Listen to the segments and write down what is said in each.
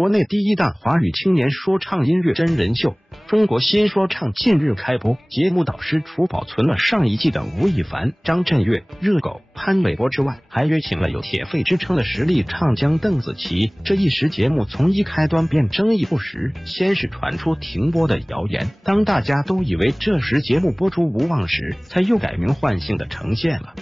国内第一档华语青年说唱音乐真人秀《中国新说唱》近日开播，节目导师除保存了上一季的吴亦凡、张震岳、热狗、潘玮柏之外，还约请了有铁肺之称的实力唱将邓紫棋。这一时节目从一开端便争议不实，先是传出停播的谣言，当大家都以为这时节目播出无望时，才又改名换姓的呈现了。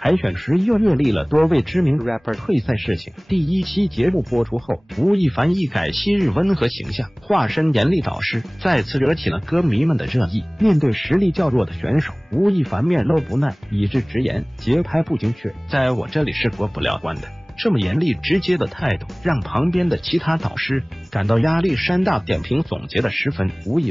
海选时又阅历了多位知名 rapper 退赛事情。第一期节目播出后，吴亦凡一改昔日温和形象，化身严厉导师，再次惹起了歌迷们的热议。面对实力较弱的选手，吴亦凡面露不耐，以致直言节拍不精确，在我这里是过不了关的。这么严厉直接的态度，让旁边的其他导师感到压力山大。点评总结的十分，吴亦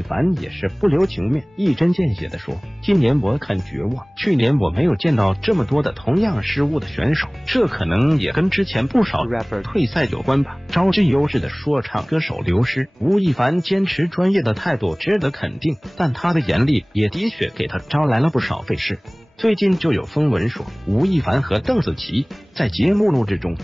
凡也是不留情面，一针见血的说：“今年我很绝望，去年我没有见到这么多的同样失误的选手，这可能也跟之前不少 rapper 退赛有关吧。”招致优质的说唱歌手流失，吴亦凡坚持专业的态度值得肯定，但他的严厉也的确给他招来了不少费事。最近就有风闻说，吴亦凡和邓紫棋在节目录制中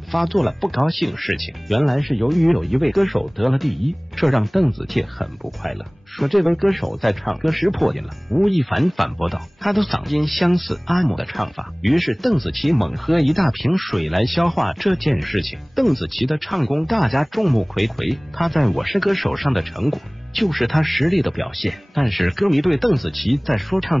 发作了不高兴事情。原来是由于有一位歌手得了第一，这让邓紫棋很不快乐，说这位歌手在唱歌时破音了。吴亦凡反驳道，他的嗓音相似阿姆的唱法。于是邓紫棋猛喝一大瓶水来消化这件事情。邓紫棋的唱功大家众目睽睽，她在我是歌手上的成果。就是他实力的表现，但是歌迷对邓紫棋在说唱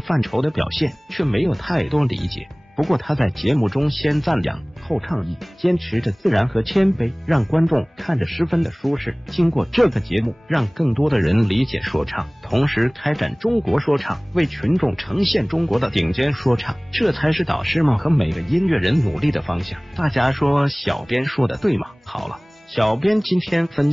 范畴的表现却没有太多理解。不过他在节目中先赞扬后倡议，坚持着自然和谦卑，让观众看着十分的舒适。经过这个节目，让更多的人理解说唱，同时开展中国说唱，为群众呈现中国的顶尖说唱，这才是导师们和每个音乐人努力的方向。大家说，小编说的对吗？好了。小编今天分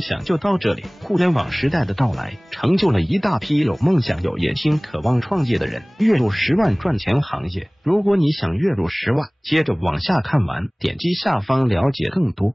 享就到这里。互联网时代的到来，成就了一大批有梦想、有野心、渴望创业的人，月入十万赚钱行业。如果你想月入十万，接着往下看完，点击下方了解更多。